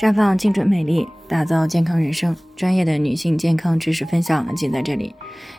绽放精准美丽，打造健康人生。专业的女性健康知识分享尽在这里。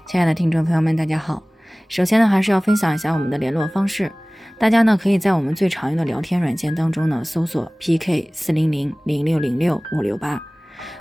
亲爱的听众朋友们，大家好。首先呢，还是要分享一下我们的联络方式。大家呢，可以在我们最常用的聊天软件当中呢，搜索 PK 四零零零六零六五六八，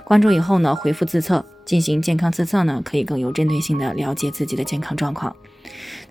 关注以后呢，回复自测进行健康自测呢，可以更有针对性的了解自己的健康状况。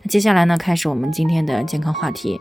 那接下来呢，开始我们今天的健康话题。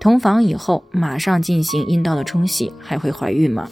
同房以后马上进行阴道的冲洗，还会怀孕吗？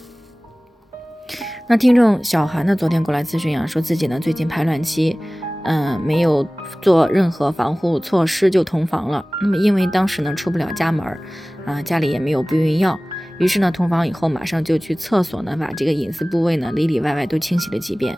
那听众小韩呢，昨天过来咨询啊，说自己呢最近排卵期，嗯，没有做任何防护措施就同房了。那么因为当时呢出不了家门儿，啊，家里也没有避孕药，于是呢同房以后马上就去厕所呢把这个隐私部位呢里里外外都清洗了几遍。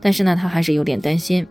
但是呢他还是有点担心，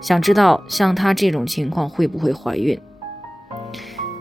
想知道像他这种情况会不会怀孕？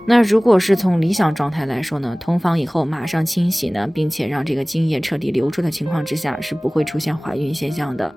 那如果是从理想状态来说呢，同房以后马上清洗呢，并且让这个精液彻底流出的情况之下，是不会出现怀孕现象的。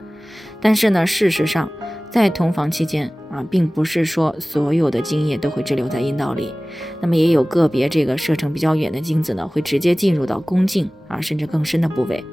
但是呢，事实上，在同房期间啊，并不是说所有的精液都会滞留在阴道里，那么也有个别这个射程比较远的精子呢，会直接进入到宫颈啊，甚至更深的部位。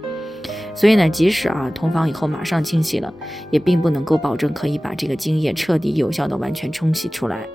所以呢，即使啊同房以后马上清洗了，也并不能够保证可以把这个精液彻底有效的完全冲洗出来。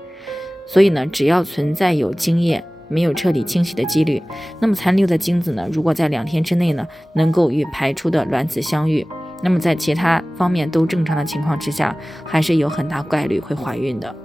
所以呢，只要存在有精液没有彻底清洗的几率，那么残留的精子呢，如果在两天之内呢，能够与排出的卵子相遇，那么在其他方面都正常的情况之下，还是有很大概率会怀孕的。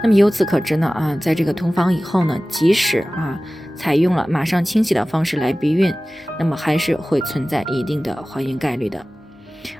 那么由此可知呢，啊，在这个同房以后呢，即使啊采用了马上清洗的方式来避孕，那么还是会存在一定的怀孕概率的。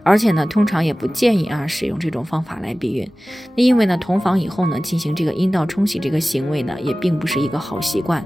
而且呢，通常也不建议啊使用这种方法来避孕。那因为呢，同房以后呢，进行这个阴道冲洗这个行为呢，也并不是一个好习惯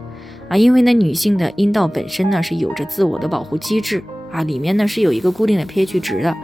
啊。因为呢，女性的阴道本身呢是有着自我的保护机制啊，里面呢是有一个固定的 pH 值的，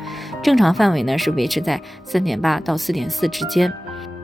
正常范围呢是维持在三点八到四点四之间。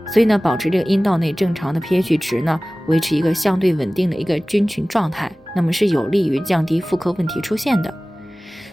所以呢，保持这个阴道内正常的 pH 值呢，维持一个相对稳定的一个菌群状态，那么是有利于降低妇科问题出现的。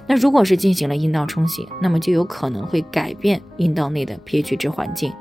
那如果是进行了阴道冲洗，那么就有可能会改变阴道内的 pH 值环境，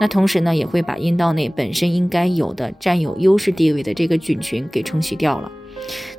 那同时呢，也会把阴道内本身应该有的占有优势地位的这个菌群给冲洗掉了。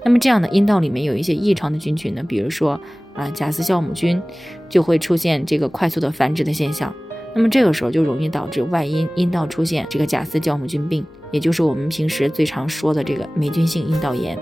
那么这样的阴道里面有一些异常的菌群呢，比如说啊贾斯酵母菌，就会出现这个快速的繁殖的现象。那么这个时候就容易导致外阴阴道出现这个贾斯酵母菌病，也就是我们平时最常说的这个霉菌性阴道炎。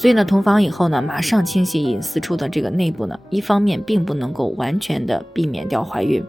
所以呢，同房以后呢，马上清洗隐私处的这个内部呢，一方面并不能够完全的避免掉怀孕，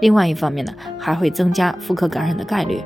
另外一方面呢，还会增加妇科感染的概率。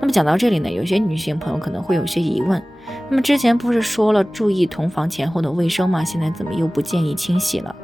那么讲到这里呢，有些女性朋友可能会有些疑问，那么之前不是说了注意同房前后的卫生吗？现在怎么又不建议清洗了？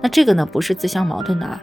那这个呢，不是自相矛盾的啊，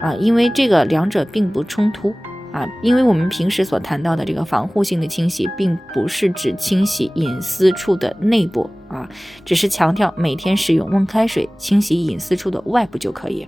啊，因为这个两者并不冲突。啊，因为我们平时所谈到的这个防护性的清洗，并不是指清洗隐私处的内部啊，只是强调每天使用温开水清洗隐私处的外部就可以。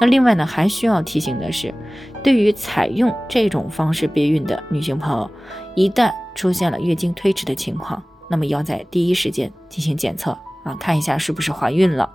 那另外呢，还需要提醒的是，对于采用这种方式避孕的女性朋友，一旦出现了月经推迟的情况，那么要在第一时间进行检测啊，看一下是不是怀孕了。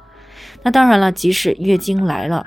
那当然了，即使月经来了，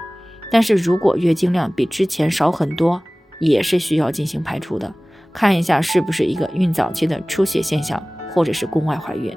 但是如果月经量比之前少很多，也是需要进行排除的，看一下是不是一个孕早期的出血现象，或者是宫外怀孕。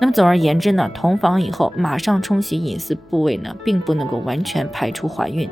那么总而言之呢，同房以后马上冲洗隐私部位呢，并不能够完全排除怀孕，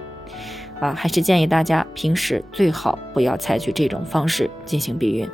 啊，还是建议大家平时最好不要采取这种方式进行避孕。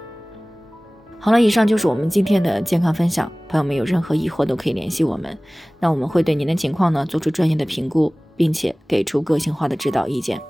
好了，以上就是我们今天的健康分享，朋友们有任何疑惑都可以联系我们，那我们会对您的情况呢做出专业的评估，并且给出个性化的指导意见。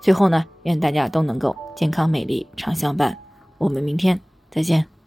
最后呢，愿大家都能够健康美丽常相伴。我们明天再见。